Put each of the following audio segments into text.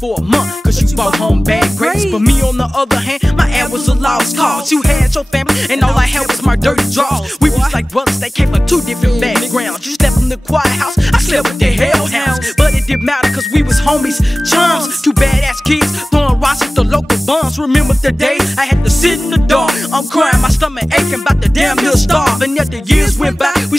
for a month, cause you brought home bad grades. But me, on the other hand, my ad was a lost cause. You had your family, and all I had was my dirty draws. We was like brothers that came from two different backgrounds. You slept in the quiet house, I slept with the hellhounds. But it didn't matter, cause we was homies, chums. Two badass kids throwing rocks at the local bums. Remember the day I had to sit in the dark. I'm crying, my stomach aching, about to damn near starve. And yet the years went by, we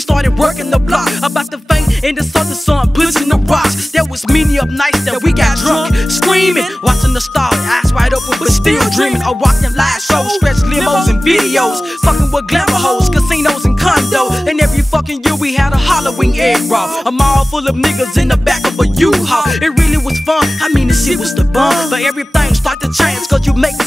started working the block. About faint in the southern sun, pushing the rocks. There was many up nights that we got drunk, screaming, watching the stars, eyes wide open, but still dreaming of walking live shows, stretch limos and videos, fucking with glamour hoes, casinos and condo. And every fucking year we had a Halloween egg roll, a mall full of niggas in the back of a U-Haul. It really was fun. I mean, the shit was the bun, but everything started to change cause you making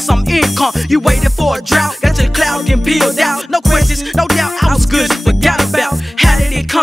some income. You waited for a drought, got your cloud and peeled out. No questions, no doubt,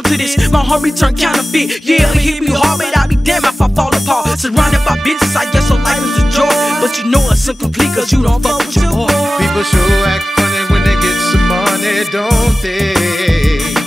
come to this? My homie turned counterfeit. Yeah, he hit me hard, but I be damn if I fall apart. Surrounded by bitches, I guess so life is a joy. But you know it's incomplete cause you don't fuck with your boy. People sure act funny when they get some money, don't they?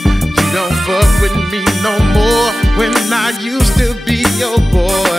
You don't fuck with me no more when I used to be your boy.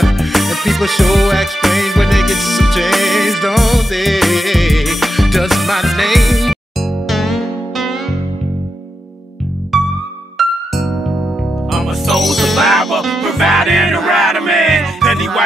And people sure act strange when they get some change, don't they? Does my name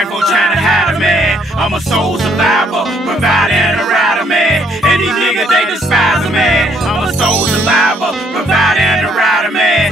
folks trying to hide a man. I'm a soul survivor, providing a rider man. And these niggas, they despise a man. I'm a soul survivor, providing a rider man.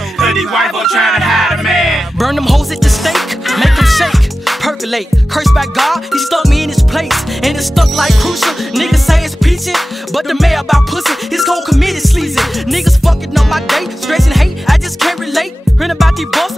White folks trying to hide a man. Burn them hoes at the stake, make them shake, percolate. Cursed by God, he stuck me in his place. And it's stuck like crucial. Niggas say it's peachy, but the mayor about pussy, his whole committed sleazy. Niggas fucking on my day, stressing hate, I just can't relate. Hearing about these bust,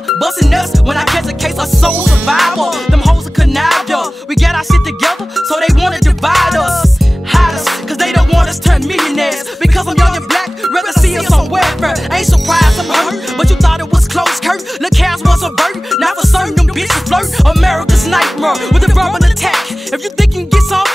on. Ain't surprised I'm hurt, but you thought it was close, Kurt. Look, cows was a bird, now for certain them bitches flirt. America's nightmare with a verbal attack. If you think you can get some,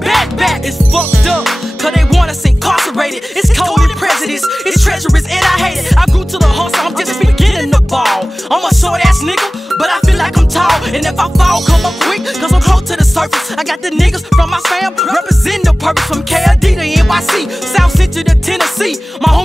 Back, back is fucked up. Cause they want us incarcerated. It's cold and prejudice. It's treacherous and I hate it. I grew to the hustle, I'm just beginning to ball. I'm a short ass nigga, but I feel like I'm tall. And if I fall, come up quick, cause I'm close to the surface. I got the niggas from my fam, represent the purpose from KLD to NYC, South Central to Tennessee.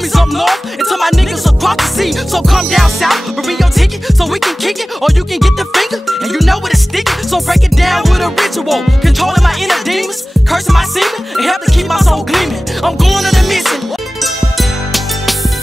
Homies up north, until my niggas across the sea. So come down south, bring your ticket, so we can kick it, or you can get the finger, and you know what it's sticking. So break it down with a ritual, controlling my inner demons, cursing my semen, and help to keep my soul gleaming. I'm going on a mission.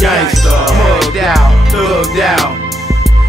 Gangsta, mugged out, thugged out.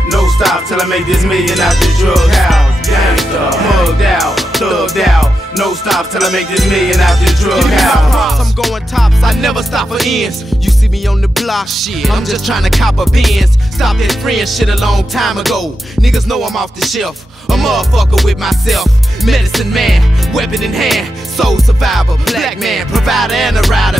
No stop till I make this million out the drug house. Gangsta, mugged out, thugged out. No stop till I make this million out the drug Give me props, house. I'm going tops, I never stop for ends. See me on the block, shit. I'm just trying to cop a Benz. Stop that friend shit a long time ago. Niggas know I'm off the shelf. A motherfucker with myself. Medicine man, weapon in hand. Soul survivor, black man, provider and a rider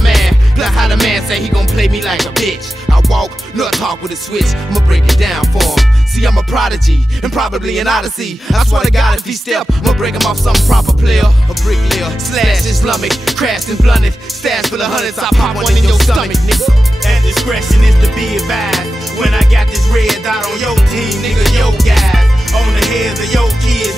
man. Like how the man say he gon' play me like a bitch. I walk, not talk with a switch. I'ma break it down for him. See, I'm a prodigy and probably an odyssey. I swear to God, if he step, I'ma break him off some proper player. A bricklayer, slash lummox, crashed and blunted. Stash full of hundreds, I pop one in your stomach, nigga. And discretion is to be advised. When I got this red dot on your team, nigga, yo guys. On the heads of your kids,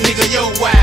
nigga, your wives.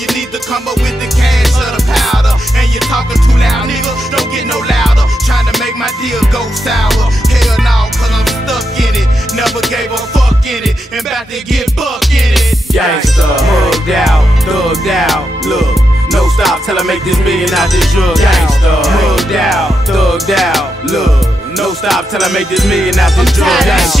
You need to come up with the cash or the powder. And you're talking too loud, nigga. Don't get no louder. Trying to make my deal go sour. Hell no, cause I'm stuck in it. Never gave a fuck in it. And about to get buck in it. Gangsta, mugged out, thugged out. Look, no stop till I make this million out this drug. Gangsta, mugged out, thugged out. Look, no stop till I make this million out I'm this drug. tired of Gangsta.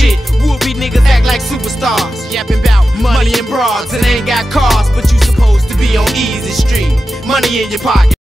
shit. Would-be niggas act like superstars. Yapping about money and broads and ain't got cars, but you Money in your pocket.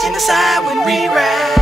Genocide when we ride.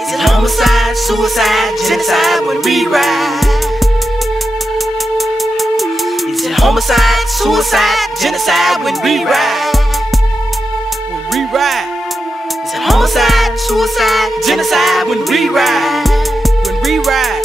Is it homicide, suicide, genocide when we ride? Is it homicide, suicide, genocide when we ride? When we ride. Is it homicide, suicide, genocide when we ride? When we ride.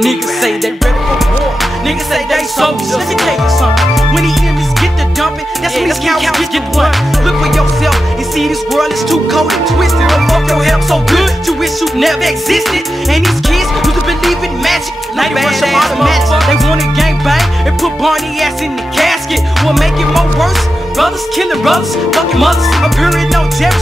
Niggas say they ready for war. Niggas say they soldiers. Let me tell you something. When the enemy's get the dumping. That's when these cowards get the blunt. Look for yourself and see this world is too cold and twisted. Oh, fuck your help so good, you wish you never existed. And these kids used to believe in magic. Now they rush the magic. They want a gang bang and put Barney ass in the casket. What make it more worse? Brothers killing brothers, fucking mothers. I'm Appearing on Jerry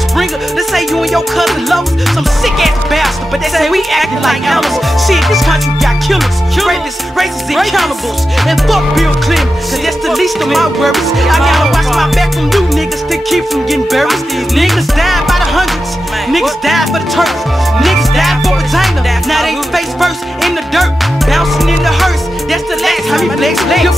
Springer. Let's say you and your cousin lovers. Some sick ass bastard, but they say we acting like animals. Shit, this country got killers, rapists, racists, and cannibals. And fuck Bill Clinton, cause that's the least of my worries. I gotta watch my back from you niggas to keep from getting buried. Niggas died by the hundreds. Niggas died for the turf. Niggas died for Regina. Now they face first in the dirt, bouncing in the hearse. That's the last time he flex legs. Your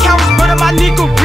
cowards murder my nigga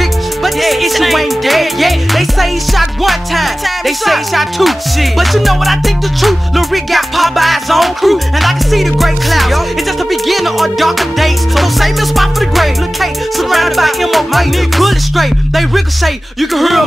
This issue ain't dead yet. They say he shot one time, they say he shot two. But you know what I think the truth? Lil Rick got popped by his own crew, and I can see the great clouds. It's just the beginning of darker days. So save a spot for the grave. Look, K, surrounded by MO, my nigga, bullet straight. They ricochet, you can hear